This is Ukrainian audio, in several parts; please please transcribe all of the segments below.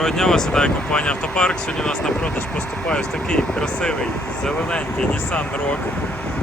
Доброго дня, вас вітає компанія Автопарк. Сьогодні у нас на продаж поступає ось такий красивий зелененький Nissan Rogue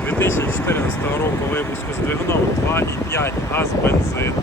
2014 року випуску з двигуном 2,5 газ бензин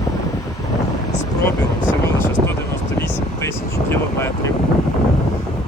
з пробігом всього лише 198 тисяч кілометрів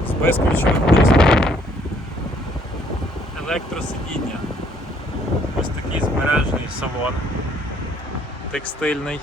з безключовим доступом. Електросидіння. Ось такий збережений салон текстильний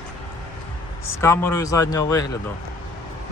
з камерою заднього вигляду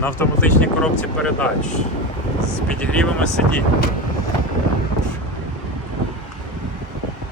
на автоматичній коробці передач з підігрівами сидінь.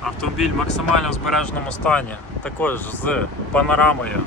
Автомобіль максимально в збереженому стані, також з панорамою.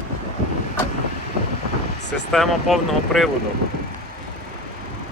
Система повного приводу.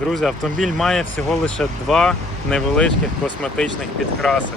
Друзі, автомобіль має всього лише два невеличких косметичних підкраси.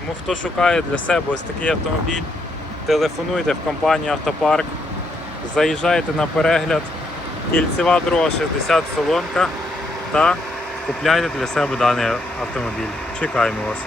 Тому хто шукає для себе ось такий автомобіль, телефонуйте в компанію Автопарк, заїжджайте на перегляд. Кільцева дорога 60 солонка та купляйте для себе даний автомобіль. Чекаємо вас.